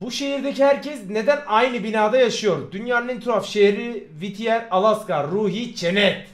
Bu şehirdeki herkes neden aynı binada yaşıyor? Dünyanın en tuhaf şehri Whittier, Alaska. Ruhi Çenet.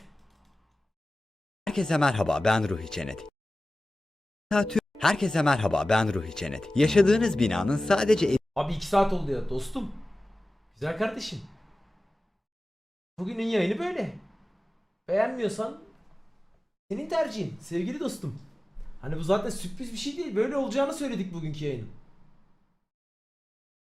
Herkese merhaba ben Ruhi Çenet. Herkese merhaba ben Ruhi Çenet. Yaşadığınız binanın sadece Abi 2 saat oldu ya dostum. Güzel kardeşim. Bugünün yayını böyle. Beğenmiyorsan senin tercihin sevgili dostum. Hani bu zaten sürpriz bir şey değil. Böyle olacağını söyledik bugünkü yayının.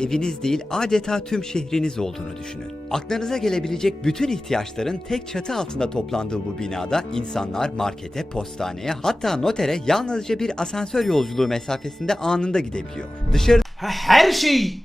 Eviniz değil adeta tüm şehriniz olduğunu düşünün. Aklınıza gelebilecek bütün ihtiyaçların tek çatı altında toplandığı bu binada insanlar markete, postaneye hatta notere yalnızca bir asansör yolculuğu mesafesinde anında gidebiliyor. Dışarı her şey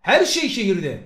her şey şehirde.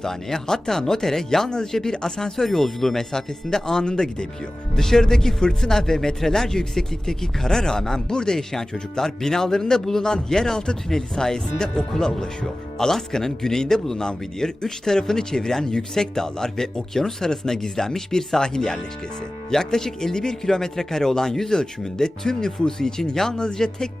Postaneye hatta notere yalnızca bir asansör yolculuğu mesafesinde anında gidebiliyor. Dışarıdaki fırtına ve metrelerce yükseklikteki kara rağmen burada yaşayan çocuklar binalarında bulunan yeraltı tüneli sayesinde okula ulaşıyor. Alaska'nın güneyinde bulunan Whittier, üç tarafını çeviren yüksek dağlar ve okyanus arasına gizlenmiş bir sahil yerleşkesi. Yaklaşık 51 kilometre kare olan yüz ölçümünde tüm nüfusu için yalnızca tek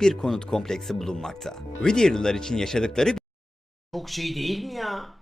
bir konut kompleksi bulunmakta. Whittier'lılar için yaşadıkları Çok şey değil mi ya?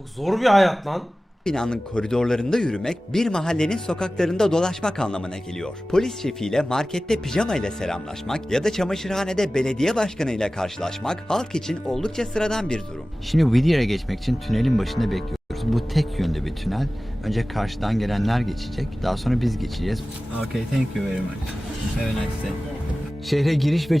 Çok zor bir hayat lan. binanın koridorlarında yürümek bir mahallenin sokaklarında dolaşmak anlamına geliyor. Polis şefiyle markette pijama ile selamlaşmak ya da çamaşırhanede belediye başkanıyla karşılaşmak halk için oldukça sıradan bir durum. Şimdi Whittier'e geçmek için tünelin başında bekliyoruz. Bu tek yönde bir tünel. Önce karşıdan gelenler geçecek. Daha sonra biz geçeceğiz. Okay, thank you very much. Have a nice day. Şehre giriş ve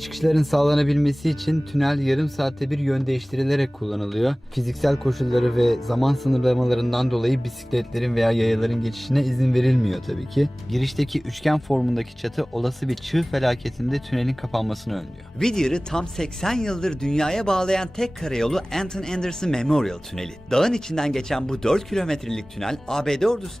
çıkışların sağlanabilmesi için tünel yarım saatte bir yön değiştirilerek kullanılıyor. Fiziksel koşulları ve zaman sınırlamalarından dolayı bisikletlerin veya yayaların geçişine izin verilmiyor tabii ki. Girişteki üçgen formundaki çatı olası bir çığ felaketinde tünelin kapanmasını önlüyor. Whittier'ı tam 80 yıldır dünyaya bağlayan tek karayolu Anton Anderson Memorial Tüneli. Dağın içinden geçen bu 4 kilometrelik tünel ABD ordusu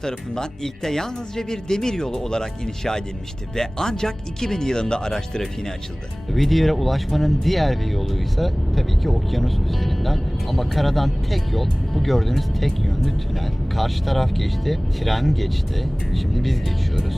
tarafından ilkte yalnızca bir demir yolu olarak inşa edilmişti ve ancak 2000 yılında araç trafiğine açıldı. Whittier'e ulaşmanın diğer bir yoluysa tabii ki okyanus üzerinden ama karadan tek yol bu gördüğünüz tek yönlü tünel. Karşı taraf geçti, tren geçti. Şimdi biz geçiyoruz.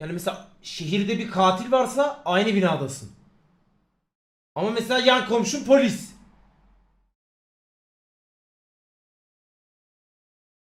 Yani mesela şehirde bir katil varsa aynı binadasın. Ama mesela yan komşun polis.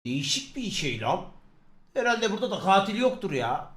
Değişik bir şey lan. Herhalde burada da katil yoktur ya.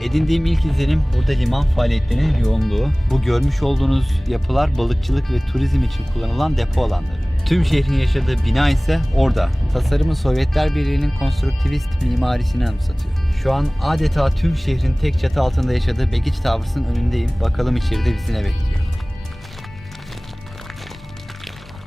Edindiğim ilk izlenim burada liman faaliyetlerinin yoğunluğu. Bu görmüş olduğunuz yapılar balıkçılık ve turizm için kullanılan depo alanları. Tüm şehrin yaşadığı bina ise orada. Tasarımı Sovyetler Birliği'nin konstruktivist mimarisini anımsatıyor. Şu an adeta tüm şehrin tek çatı altında yaşadığı Begiç Towers'ın önündeyim. Bakalım içeride bizi ne bekliyor.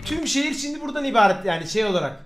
Tüm şehir şimdi buradan ibaret yani şey olarak.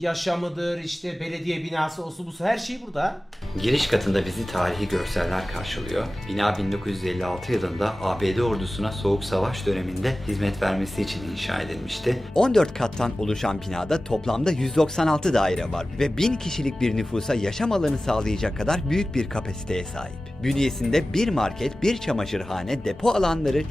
Yaşamıdır işte belediye binası osu busu her şey burada. Giriş katında bizi tarihi görseller karşılıyor. Bina 1956 yılında ABD ordusuna Soğuk Savaş döneminde hizmet vermesi için inşa edilmişti. 14 kattan oluşan binada toplamda 196 daire var ve 1000 kişilik bir nüfusa yaşam alanı sağlayacak kadar büyük bir kapasiteye sahip. Bünyesinde bir market, bir çamaşırhane, depo alanları,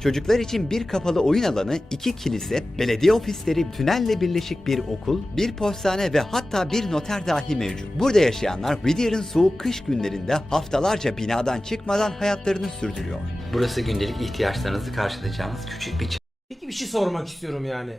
çocuklar için bir kapalı oyun alanı, iki kilise, belediye ofisleri, tünelle birleşik bir okul, bir postane ve hatta bir noter dahi mevcut. Burada yaşayanlar Whittier'ın soğuk kış günlerinde haftalarca binadan çıkmadan hayatlarını sürdürüyor. Burası gündelik ihtiyaçlarınızı karşılayacağınız küçük bir Peki bir şey sormak istiyorum yani.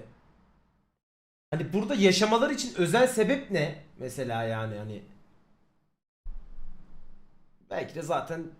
Hani burada yaşamalar için özel sebep ne? Mesela yani hani. Belki de zaten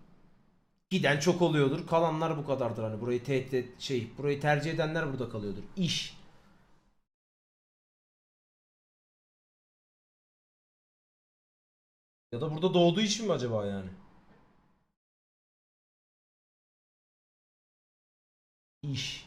giden çok oluyordur. Kalanlar bu kadardır hani burayı tehdit şey burayı tercih edenler burada kalıyordur. İş. Ya da burada doğduğu için mi acaba yani? İş.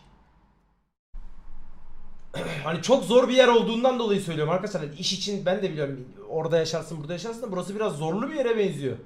hani çok zor bir yer olduğundan dolayı söylüyorum arkadaşlar. Hani iş için ben de biliyorum orada yaşarsın burada yaşarsın da burası biraz zorlu bir yere benziyor.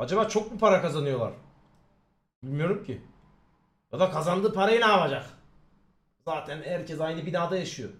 Acaba çok mu para kazanıyorlar? Bilmiyorum ki. Ya da kazandığı parayı ne yapacak? Zaten herkes aynı binada yaşıyor.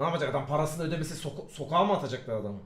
Ne yapacak adam parasını ödemesi soka- sokağa mı atacaklar adamı?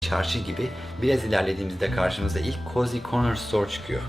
çarşı gibi biraz ilerlediğimizde karşımıza ilk Cozy Corner Store çıkıyor.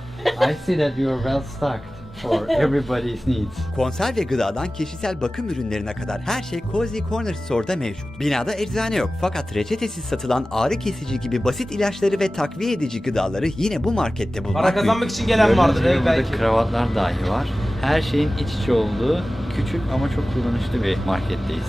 I see that you're well stocked. For everybody's needs. Konser ve gıdadan kişisel bakım ürünlerine kadar her şey Cozy Corner Store'da mevcut. Binada eczane yok fakat reçetesiz satılan ağrı kesici gibi basit ilaçları ve takviye edici gıdaları yine bu markette bulmak Para kazanmak için gelen vardır evet, burada belki. kravatlar dahi var. Her şeyin iç içe olduğu küçük ama çok kullanışlı bir marketteyiz.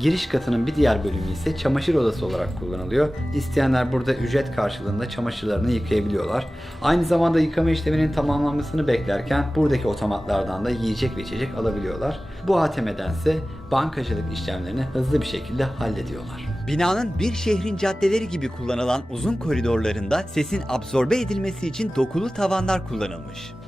Giriş katının bir diğer bölümü ise çamaşır odası olarak kullanılıyor. İsteyenler burada ücret karşılığında çamaşırlarını yıkayabiliyorlar. Aynı zamanda yıkama işleminin tamamlanmasını beklerken buradaki otomatlardan da yiyecek ve içecek alabiliyorlar. Bu ATM'den ise bankacılık işlemlerini hızlı bir şekilde hallediyorlar. Binanın bir şehrin caddeleri gibi kullanılan uzun koridorlarında sesin absorbe edilmesi için dokulu tavanlar kullanılmış.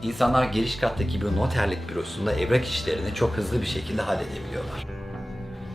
İnsanlar giriş kattaki bir noterlik bürosunda evrak işlerini çok hızlı bir şekilde halledebiliyorlar.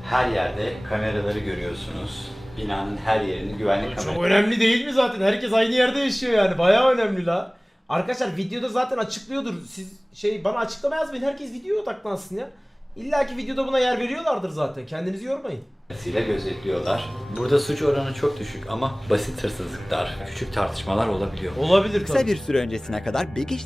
Her yerde kameraları görüyorsunuz. Binanın her yerini güvenlik Çok kameraları önemli değil mi zaten? Herkes aynı yerde yaşıyor yani. Bayağı önemli la. Arkadaşlar videoda zaten açıklıyordur. Siz şey bana açıklama yazmayın. Herkes videoya odaklansın ya. İlla ki videoda buna yer veriyorlardır zaten. Kendinizi yormayın. ile gözetliyorlar. Burada suç oranı çok düşük ama basit hırsızlıklar, küçük tartışmalar olabiliyor. Olabilir Kısa tabii. bir süre öncesine kadar Baggage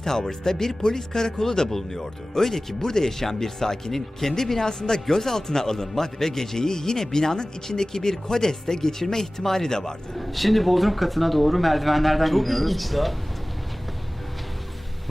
Towers'ta bir polis karakolu da bulunuyordu. Öyle ki burada yaşayan bir sakinin kendi binasında gözaltına alınma ve geceyi yine binanın içindeki bir kodeste geçirme ihtimali de vardı. Şimdi bodrum katına doğru merdivenlerden Çok iniyoruz. ilginç la.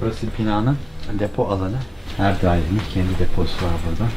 Burası binanın depo alanı. Her dairenin kendi deposu var burada.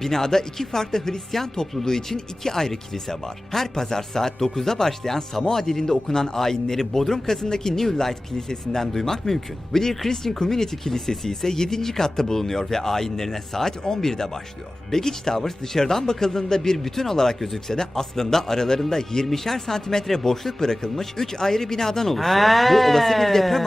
Binada iki farklı Hristiyan topluluğu için iki ayrı kilise var. Her pazar saat 9'da başlayan Samoa dilinde okunan ayinleri Bodrum katındaki New Light Kilisesi'nden duymak mümkün. Whittier Christian Community Kilisesi ise 7. katta bulunuyor ve ayinlerine saat 11'de başlıyor. Baggage Towers dışarıdan bakıldığında bir bütün olarak gözükse de aslında aralarında 20'şer santimetre boşluk bırakılmış 3 ayrı binadan oluşuyor. Bu olası bir deprem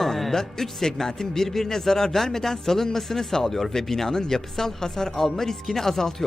anında 3 segmentin birbirine zarar vermeden salınmasını sağlıyor ve binanın yapısal hasar alma riskini azaltıyor.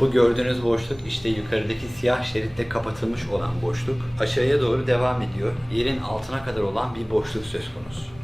Bu gördüğünüz boşluk işte yukarıdaki siyah şeritle kapatılmış olan boşluk. Aşağıya doğru devam ediyor. Yerin altına kadar olan bir boşluk söz konusu.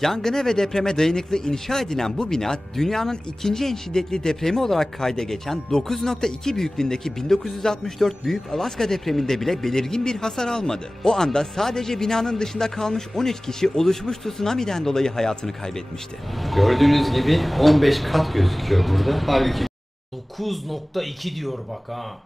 Yangına ve depreme dayanıklı inşa edilen bu bina dünyanın ikinci en şiddetli depremi olarak kayda geçen 9.2 büyüklüğündeki 1964 Büyük Alaska depreminde bile belirgin bir hasar almadı. O anda sadece binanın dışında kalmış 13 kişi oluşmuş tsunami'den dolayı hayatını kaybetmişti. Gördüğünüz gibi 15 kat gözüküyor burada. Halbuki 9.2 diyor bak ha.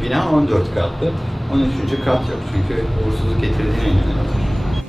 Bina 14 katlı. 13. kat yok çünkü uğursuzluk getirdiğine inanıyorlar.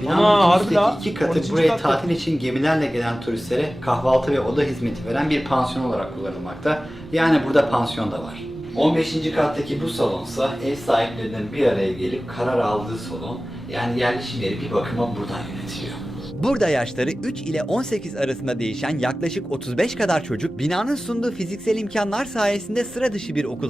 Binanın Ana, harbi üstteki la. iki katı 13. buraya kat tatil için gemilerle gelen turistlere kahvaltı ve oda hizmeti veren bir pansiyon olarak kullanılmakta. Yani burada pansiyon da var. 15. kattaki bu salonsa ev sahiplerinin bir araya gelip karar aldığı salon. Yani yerleşim yeri bir bakıma buradan yönetiliyor. Burada yaşları 3 ile 18 arasında değişen yaklaşık 35 kadar çocuk binanın sunduğu fiziksel imkanlar sayesinde sıra dışı bir okul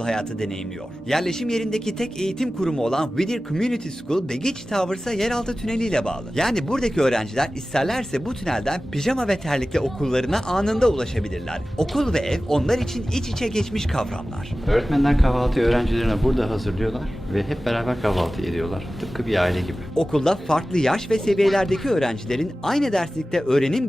hayatı deneyimliyor. Yerleşim yerindeki tek eğitim kurumu olan Whittier Community School Baggage Towers'a yeraltı tüneliyle bağlı. Yani buradaki öğrenciler isterlerse bu tünelden pijama ve terlikle okullarına anında ulaşabilirler. Okul ve ev onlar için iç içe geçmiş kavramlar. Öğretmenler kahvaltıyı öğrencilerine burada hazırlıyorlar ve hep beraber kahvaltı ediyorlar. Tıpkı bir aile gibi. Okulda farklı yaş ve seviyelerdeki öğrencilerin aynı derslikte öğrenim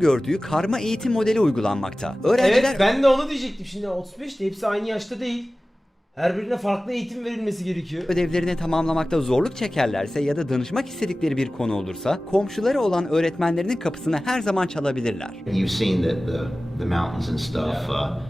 gördüğü karma eğitim modeli uygulanmakta. Öğrenciler Evet ben de onu diyecektim. Şimdi 35 de hepsi aynı yaşta değil. Her birine farklı eğitim verilmesi gerekiyor. ödevlerini tamamlamakta zorluk çekerlerse ya da danışmak istedikleri bir konu olursa komşuları olan öğretmenlerinin kapısını her zaman çalabilirler. You've seen the, the, the mountains and stuff. Uh,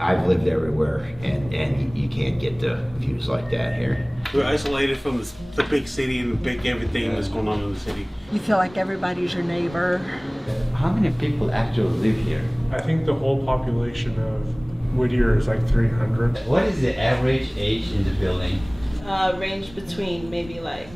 I've lived everywhere, and, and you, you can't get the views like that here. We're isolated from the, the big city and the big everything that's going on in the city. You feel like everybody's your neighbor. How many people actually live here? I think the whole population of Whittier is like 300. What is the average age in the building? uh, range between maybe like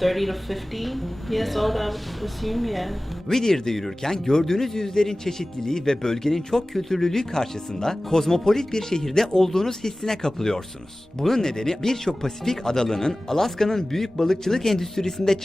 30 to 50 years old, I would assume, yeah. Whittier'de yürürken gördüğünüz yüzlerin çeşitliliği ve bölgenin çok kültürlülüğü karşısında kozmopolit bir şehirde olduğunuz hissine kapılıyorsunuz. Bunun nedeni birçok Pasifik adalının Alaska'nın büyük balıkçılık endüstrisinde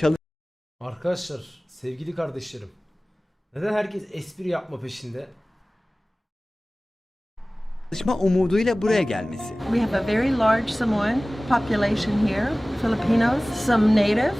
Arkadaşlar, sevgili kardeşlerim. Neden herkes espri yapma peşinde? Çalışma umuduyla buraya gelmesi. We have a very large Samoan population here Filipinos, some native,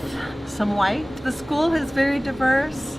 some white. The school is very diverse.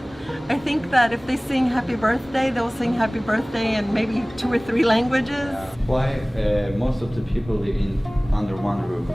I think that if they sing happy birthday, they'll sing happy birthday in maybe two or three languages. Why uh, most of the people live in under one roof?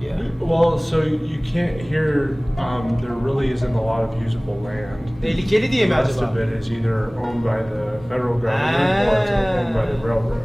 Yeah. Well, so you can't hear. Um, there really isn't a lot of usable land. Tehlikeli diye mi Most acaba? of it is either owned by the federal government or it's owned by the Ah. railroad.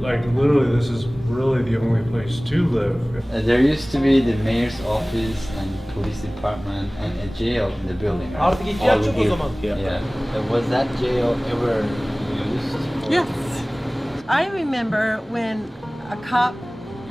Like literally, this is really the only place to live. Uh, there used to be the mayor's office and police department and a jail in the building. Right? Artık ihtiyaç All yok o here. zaman. Yeah. Yeah. Uh, was that jail ever used? or- Yes. I remember when a cop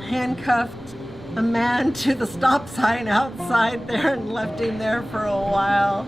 handcuffed a man to the stop sign outside there and left him there for a while.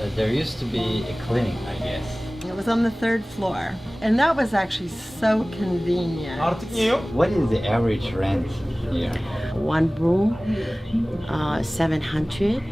Uh, there used to be a clinic, I guess. It was on the third floor. And that was actually so convenient. Artık niye yok? What is the average rent here? one room uh, 700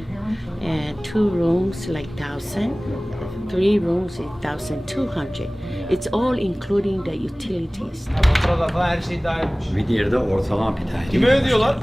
and two rooms like 1000 three rooms is 1200 it's all including the utilities Faturalar falan her şey dahilmiş. Whittier'da ortalama bir daire. Kime ödüyorlar?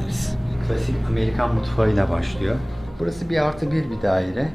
Klasik Amerikan mutfağıyla başlıyor. Burası bir artı bir bir daire.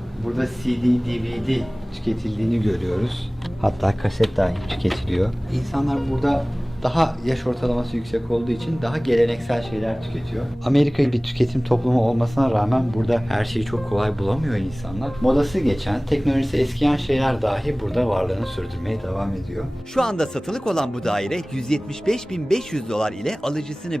Burada CD, DVD tüketildiğini görüyoruz. Hatta kaset dahi tüketiliyor. İnsanlar burada daha yaş ortalaması yüksek olduğu için daha geleneksel şeyler tüketiyor. Amerika bir tüketim toplumu olmasına rağmen burada her şeyi çok kolay bulamıyor insanlar. Modası geçen, teknolojisi eskiyen şeyler dahi burada varlığını sürdürmeye devam ediyor. Şu anda satılık olan bu daire 175.500 dolar ile alıcısını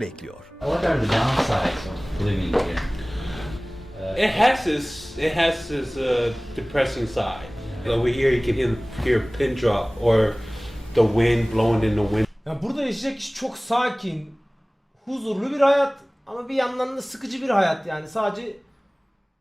bekliyor. What are the downsides of living here? It has its it has its uh, depressing side. Over here, you can hear, hear a pin drop or the wind blowing in the wind. Ya burada yaşayacak kişi çok sakin, huzurlu bir hayat ama bir yandan da sıkıcı bir hayat yani. Sadece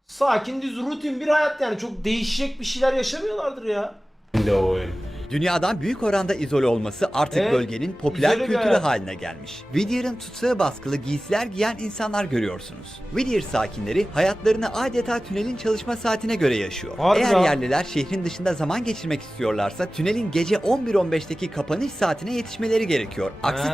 sakin, düz, rutin bir hayat yani. Çok değişecek bir şeyler yaşamıyorlardır ya. window and Dünyadan büyük oranda izole olması artık Evet, bölgenin popüler kültürü hayat. haline gelmiş. Whittier'ın tutsağı baskılı giysiler giyen insanlar görüyorsunuz. Whittier sakinleri hayatlarını adeta tünelin çalışma saatine göre yaşıyor. Harbi Eğer yerliler şehrin dışında zaman geçirmek istiyorlarsa tünelin gece 11.15'teki kapanış saatine yetişmeleri gerekiyor. Aksi Ha.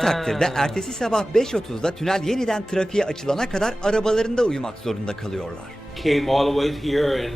takdirde ertesi sabah 5.30'da tünel yeniden trafiğe açılana kadar arabalarında uyumak zorunda kalıyorlar. Came all the way here and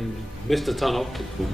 missed the tunnel.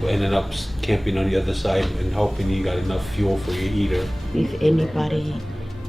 Ended up camping on the other side and hoping you got enough fuel for your heater. if anybody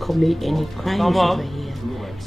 commit any crimes over here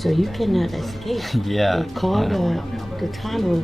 so you cannot escape Yeah. they call the, uh, the tunnel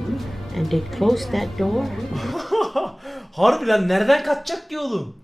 and they close that door Harbi lan nereden kaçacak ki oğlum?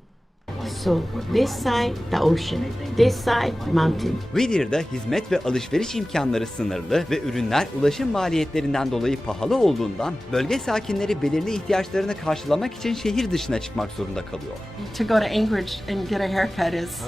So this side the ocean this side mountain Whittier'da hizmet ve alışveriş imkanları sınırlı ve ürünler ulaşım maliyetlerinden dolayı pahalı olduğundan bölge sakinleri belirli ihtiyaçlarını karşılamak için şehir dışına çıkmak zorunda kalıyor. To go to Anchorage and get a haircut is,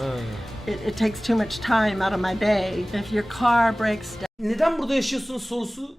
it, it takes too much time out of my day. If your car breaks Neden burada yaşıyorsunuz sorusu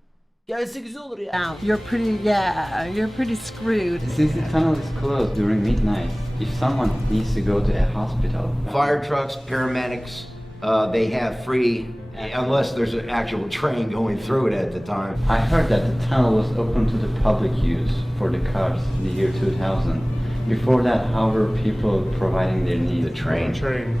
gelse güzel olur ya. down, you're pretty, yeah, you're pretty screwed. Since the tunnel is closed during midnight, if someone needs to go to a hospital, Fire trucks, paramedics, uh, they have free, unless there's an actual train going through it at the time. I heard that the tunnel was open to the public use for the cars in the year 2000. Before that, how were people providing their needs? The train. Train.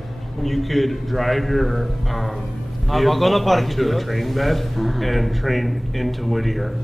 You could drive your um, Ha, vehicle vagona park onto ediyor. a train bed and train into Whittier.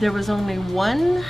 There was only one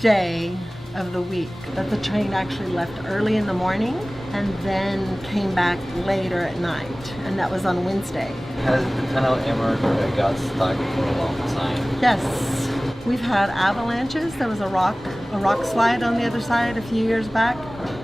day of the week that the train actually left early in the morning and then came back later at night, and that was on Wednesday. Has the tunnel ever got stuck for a long time? Yes, we've had avalanches. There was a rock, a rock slide on the other side a few years back.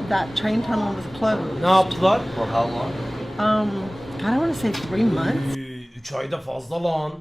That train tunnel was closed. Ne yaptılar? For how long? Um, I want to say three months. 3 ayda fazla lan.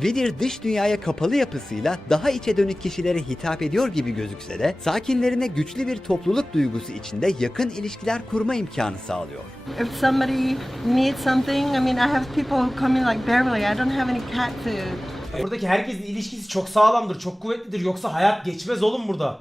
Whittier dış dünyaya kapalı yapısıyla daha içe dönük kişilere hitap ediyor gibi gözükse de sakinlerine güçlü bir topluluk duygusu içinde yakın ilişkiler kurma imkanı sağlıyor. If somebody needs something, I mean, I have people who come in like Beverly. I don't have any cat food. Buradaki herkesin ilişkisi çok sağlamdır, çok kuvvetlidir. Yoksa hayat geçmez oğlum burada.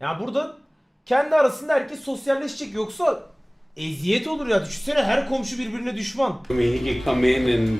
Ya burada kendi arasında herkes sosyalleşecek. Yoksa eziyet olur ya. Düşünsene her komşu birbirine düşman. I mean, you can come in and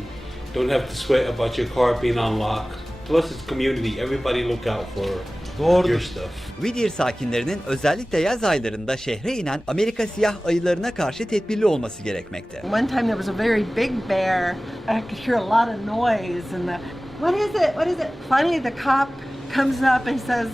don't have to sweat about your car being unlocked. Plus, it's community. Everybody look out for your Doğrudur. stuff. Whittier sakinlerinin özellikle yaz aylarında şehre inen Amerika siyah ayılarına karşı tedbirli olması gerekmekte. One time there was a very big bear. I could hear a lot of noise, and the what is it? What is it? Finally, the cop comes up and says,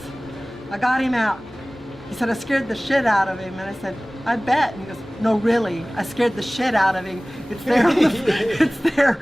"I got him out." He said, "I scared the shit out of him," and I said, I bet. And he goes, No, really. I scared the shit out of him. It's there. on the- it's there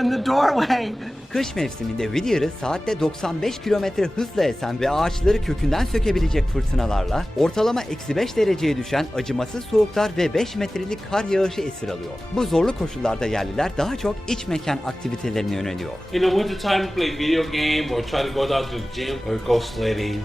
in the doorway. Kış mevsiminde Whittier'ı saatte 95 km hızla esen ve ağaçları kökünden sökebilecek fırtınalarla ortalama eksi 5 dereceye düşen acımasız soğuklar ve 5 metrelik kar yağışı esir alıyor. Bu zorlu koşullarda yerliler daha çok iç mekan aktivitelerine yöneliyor. In the wintertime, play video game or try to go down to the gym or go sledding.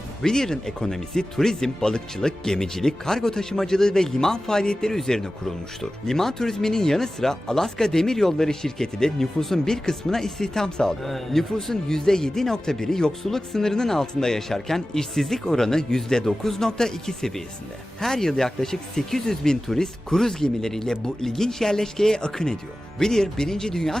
Whittier'ın ekonomisi turizm, balıkçılık, gemicilik, kargo taşımacılığı ve liman faaliyetleri üzerine kurulmuştur. Liman turizminin yanı sıra Alaska Demir Yolları şirketi de nüfusun bir kısmına istihdam sağlıyor. He. Nüfusun %7.1'i yoksulluk sınırının altında yaşarken işsizlik oranı %9.2 seviyesinde. Her yıl yaklaşık 800 bin turist kruz gemileriyle bu ilginç yerleşkeye akın ediyor. Whittier 1. Dünya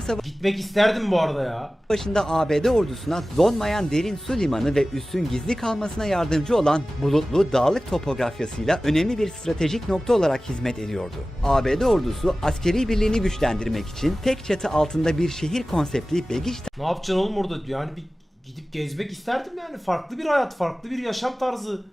Savaşı Gitmek isterdim bu arada ya. başında ABD ordusuna donmayan derin su limanı ve üssün gizli kalmasına yardımcı olan bulutlu dağlık topografyasıyla önemli bir stratejik nokta olarak hizmet ediyordu. ABD ordusu askeri birliğini güçlendirmek için tek çatı altında bir şehir konseptli Begiç Ne yapacaksın oğlum orada? Yani bir gidip gezmek isterdim yani. Farklı bir hayat, farklı bir yaşam tarzı.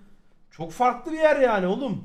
Çok farklı bir yer yani oğlum.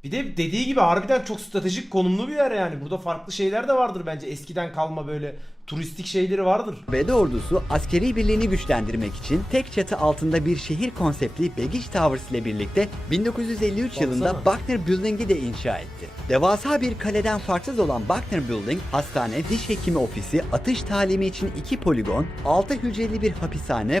Bir de dediği gibi harbiden çok stratejik konumlu bir yer yani. Burada farklı şeyler de vardır bence. Eskiden kalma böyle turistik şeyleri vardır. ABD ordusu askeri birliğini güçlendirmek için tek çatı altında bir şehir konseptli Begiç Towers ile birlikte 1953 yılında Baksana. Buckner Building'i de inşa etti. Devasa bir kaleden farksız olan Buckner Building, hastane, diş hekimi ofisi, atış talimi için iki poligon, 6 hücreli bir hapishane,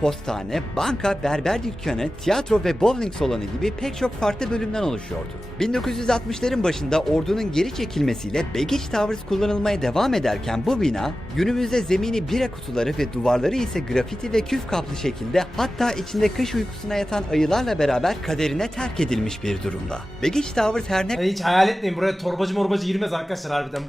postane, banka, berber dükkanı, tiyatro ve bowling salonu gibi pek çok farklı bölümden oluşuyordu. 1960'ların başında ordunun geri çekilmesiyle Begiç Towers kullanılmaya devam ederken bu bina günümüzde zemini bira kutuları ve duvarları ise grafiti ve küf kaplı şekilde hatta içinde kış uykusuna yatan ayılarla beraber kaderine terk edilmiş bir durumda. Begiç Towers her ne hiç hayal etmeyin buraya torbacı morbacı girmez arkadaşlar harbiden.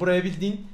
Buraya bildiğin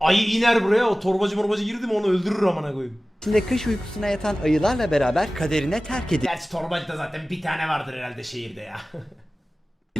ayı iner buraya o torbacı morbacı girdi mi onu öldürür amına koyayım. içinde kış uykusuna yatan ayılarla beraber kaderine terk edilmiş Gerçi torbacıda zaten bir tane vardır herhalde şehirde ya.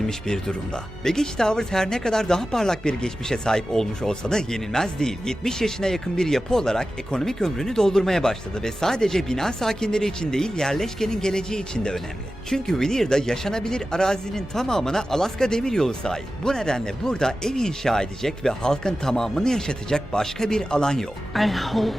edilmiş bir durumda. Begiç Towers her ne kadar daha parlak bir geçmişe sahip olmuş olsa da yenilmez değil. 70 yaşına yakın bir yapı olarak ekonomik ömrünü doldurmaya başladı ve sadece bina sakinleri için değil yerleşkenin geleceği için de önemli. Çünkü Whittier'da yaşanabilir arazinin tamamına Alaska Demiryolu sahip. Bu nedenle burada ev inşa edecek ve halkın tamamını yaşatacak başka bir alan yok. I hope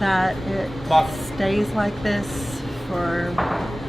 that it stays like this for.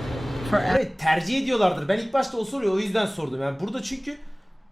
Burayı tercih ediyorlardır. Ben ilk başta o soruyu o yüzden sordum. Yani burada çünkü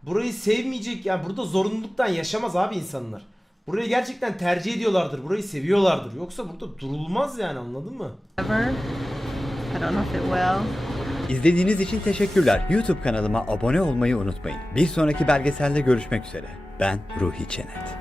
burayı sevmeyecek yani burada zorunluluktan yaşamaz abi insanlar. Burayı gerçekten tercih ediyorlardır. Burayı seviyorlardır. Yoksa burada durulmaz yani anladın mı? I don't know if it will. İzlediğiniz için teşekkürler. YouTube kanalıma abone olmayı unutmayın. Bir sonraki belgeselde görüşmek üzere. Ben Ruhi Çenet.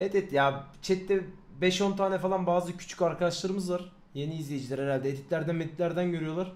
Evet evet ya chatte 5-10 tane falan bazı küçük arkadaşlarımız var. Yeni izleyiciler herhalde editlerden meditlerden görüyorlar.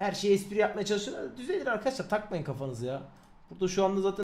Her şeyi espri yapmaya çalışıyorlar. Düzelir arkadaşlar takmayın kafanızı ya. Burada şu anda zaten